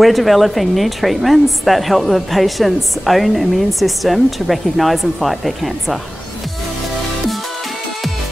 We're developing new treatments that help the patient's own immune system to recognise and fight their cancer.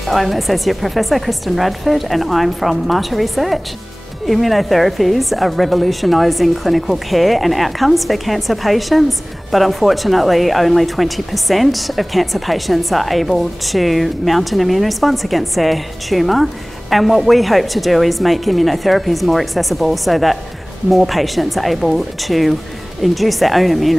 I'm Associate Professor Kristen Radford and I'm from Mater Research. Immunotherapies are revolutionising clinical care and outcomes for cancer patients, but unfortunately only 20% of cancer patients are able to mount an immune response against their tumour. And what we hope to do is make immunotherapies more accessible so that more patients are able to induce their own immune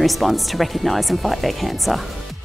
response to recognise and fight their cancer.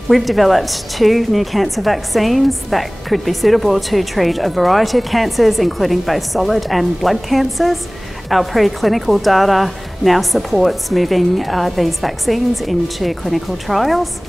We've developed two new cancer vaccines that could be suitable to treat a variety of cancers, including both solid and blood cancers. Our preclinical data now supports moving uh, these vaccines into clinical trials.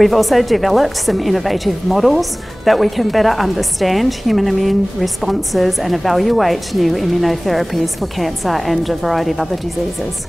We've also developed some innovative models that we can better understand human immune responses and evaluate new immunotherapies for cancer and a variety of other diseases.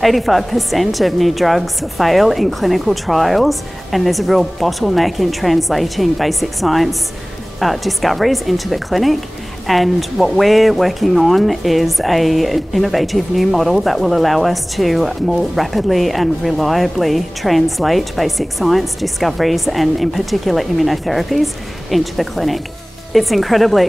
85% of new drugs fail in clinical trials, and there's a real bottleneck in translating basic science uh, discoveries into the clinic. And what we're working on is a innovative new model that will allow us to more rapidly and reliably translate basic science discoveries and in particular immunotherapies into the clinic. It's incredibly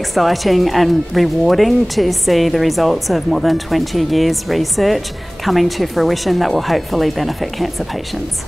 exciting and rewarding to see the results of more than 20 years research coming to fruition that will hopefully benefit cancer patients.